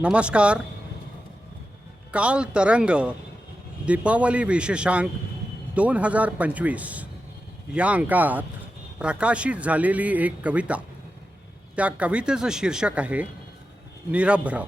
नमस्कार. काल तरंग दीपावली विशेषांक दोन हजार पंचवीस. या अंकात प्रकाशित झालेली एक कविता. त्या कवितेचं शीर्षक आहे निरभ्र.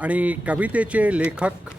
आणि कवितेचे लेखक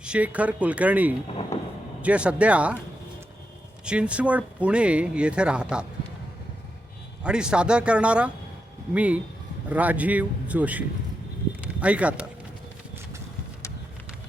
शेखर कुलकर्णी जे सध्या चिंचवड पुणे येथे राहतात. आणि सादर करणारा मी राजीव जोशी. ऐका तर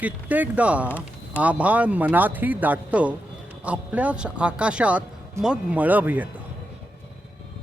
कित्येकदा आभाळ मनातही दाटतं आपल्याच आकाशात मग मळभ येतं.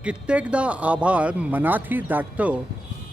कित्येकदा आभाळ मनातही दाटतं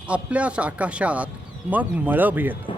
आपल्याच आकाशात मग मळभ येतं.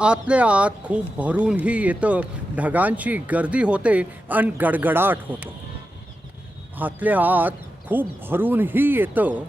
आतल्या आत खूप भरूनही येतं ढगांची गर्दी होते आणि गडगडाट होतो. आतल्या आत खूप भरूनही येतं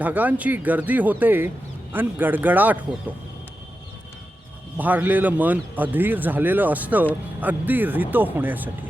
ढगांची गर्दी होते आणि गडगडाट होतो. भारलेलं मन अधीर झालेलं असतं अगदी रितो होण्यासाठी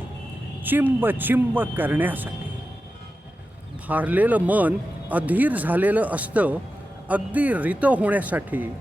चिंब चिंब करण्यासाठी. भारलेलं मन अधीर झालेलं असतं अगदी रित होण्यासाठी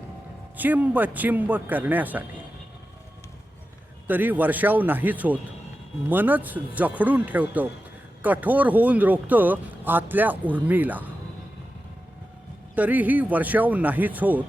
चिंब चिंब करण्यासाठी. तरी वर्षाव नाहीच होत मनच जखडून ठेवतं कठोर होऊन रोखतं आतल्या उर्मीला. तरीही वर्षाव नाहीच होत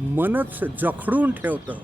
मनच जखडून ठेवतं.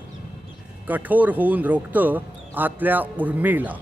कठोर होऊन रोखतं आतल्या उर्मीला.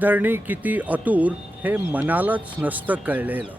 धरणी किती अतूर हे मनालाच नसतं कळलेलं.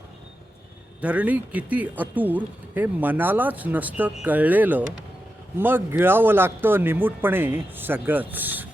धरणी किती अतूर हे मनालाच नसतं कळलेलं मग गिळावं लागतं निमूटपणे सगळंच.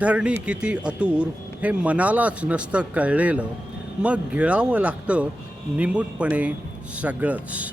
धरणी किती अतूर हे मनालाच नसतं कळलेलं मग गिळावं लागतं निमूटपणे सगळंच.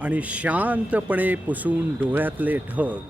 आणि शांतपणे पुसून डोळ्यातले ढग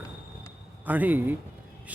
आणि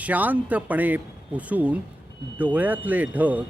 शांतपणे पुसून डोळ्यातले ढग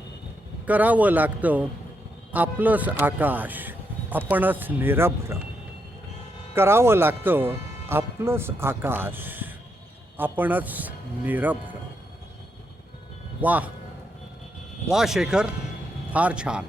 करावं लागतं आपलंच आकाश आपणच निरभ्र. करावं लागतं आपलंच आकाश आपणच निरभ्र. वाह! वा शेखर फार छान.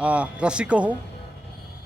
रसिक हो.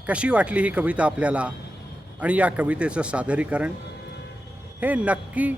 कशी वाटली ही कविता आपल्याला आणि या कवितेचं सादरीकरण? हे नक्की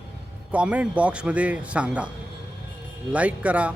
कॉमेंट बॉक्समध्ये सांगा. लाईक करा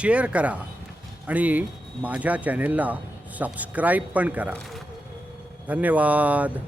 शेअर करा आणि माझ्या चॅनेलला सबस्क्राईब पण करा. धन्यवाद.